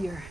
here.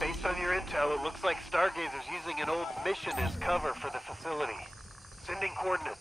Based on your intel, it looks like Stargazer's using an old mission as cover for the facility. Sending coordinates.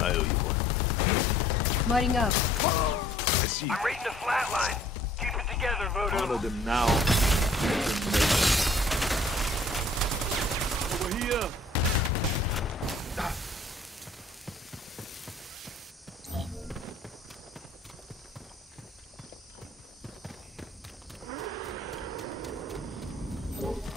I owe you one. Lighting up. I see. I'm reading a flatline. Keep it together, Voodoo. Honor them now.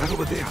Right over there.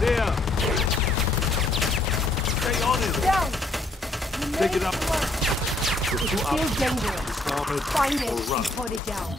There. Stay on it. Down! Take it up. It feels dangerous. Find it and put it down.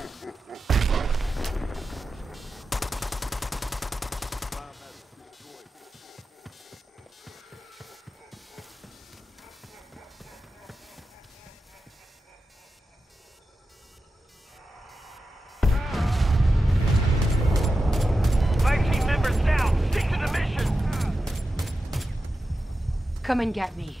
Come and get me.